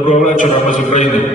dopo l'aggancio della base ucraina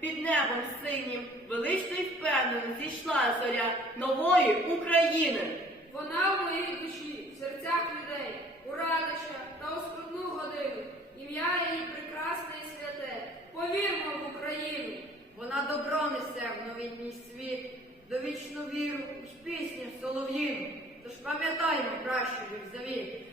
під небом синім, велично й впевнено зійшла зоря нової України. Вона в моїй душі, в серцях людей, у радощах та у скрутну годину. Ім'я її прекрасне і святе. Повірмо в Україну. Вона добро несе в новітній світ, довічну віру в пісню солов'їну. Тож пам'ятаймо пращурів завіт.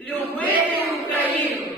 Любити Україну!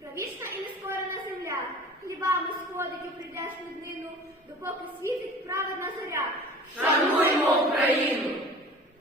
Правічна і неспорена земля, хлібами сходить у прийдешню днину, допоки світить праведна зоря. Шануймо Україну!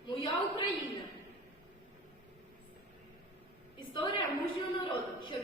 Моя Україна. Історія мужнього народу, що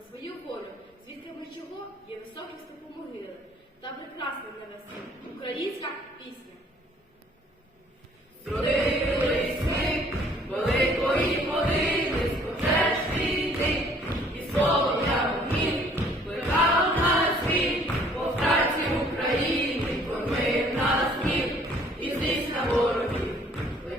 за свою волю, звідки ми чого є високі степомогили та прекрасна для нас українська пісня.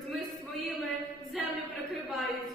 Куль, своїми землю прикривають.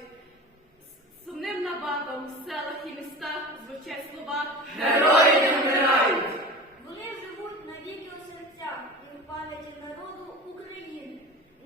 Сумним набатом в селах і містах звучать слова Герої не вмирають! Вони живуть навіки у серцях і в пам'яті народу України.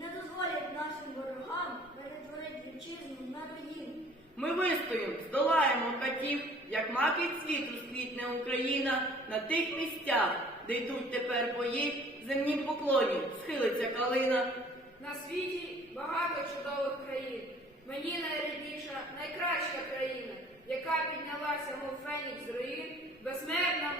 Не дозволять нашим ворогам перетворити вітчизну на руїну. Ми вистоїм, здолаємо катів, як маки цвіту сквітне Україна на тих місцях, де йдуть тепер бої, земнім поклоні схилиться калина. На світі багато чудових країн. Мені найрідніша, найкраща країна, яка піднялася, мов фенікс з руїн, безсмертна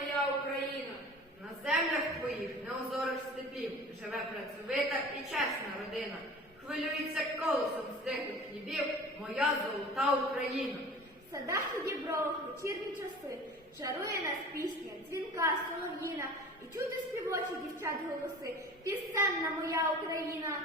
моя Україна. На землях твоїх неозорих степів живе працьовита і чесна родина. Хвилюється колосом тих хлібів моя золота Україна. В садах і дібровах вечірні часи чарує нас пісня, дзвінка, солов'їна, і чути співочі дівчат голоси. Пісенна моя Україна.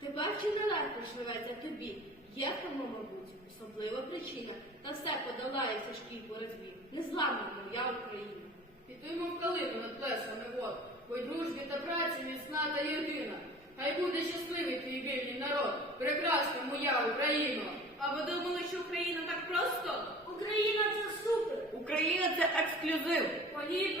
Тепер чи нелегко живеться тобі? Є тому, мабуть, особлива причина, та все подолає в тяжкій боротьбі. Незламна моя Україна. Підуймо в калину над плесами вод, бо й дружбі та праці міцна та єдина. Хай буде щасливий твій вільний народ, прекрасна моя Україна. А ви думали, що Україна так просто? Україна це супер. Україна це ексклюзив. По ній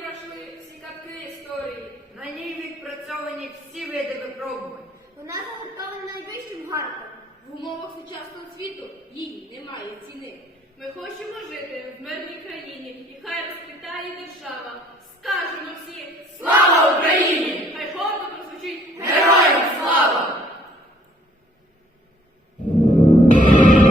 пройшли всі катки історії. На ній відпрацьовані всі види випробувань. Вона загортована найвищим гартом. В умовах сучасного світу їй немає ціни. Ми хочемо жити в мирній країні, і хай розквітає держава.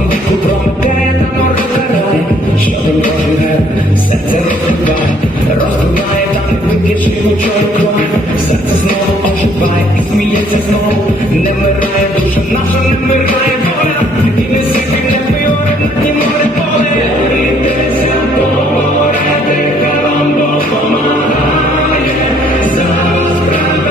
Bram, Bram,